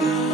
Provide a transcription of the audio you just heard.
oh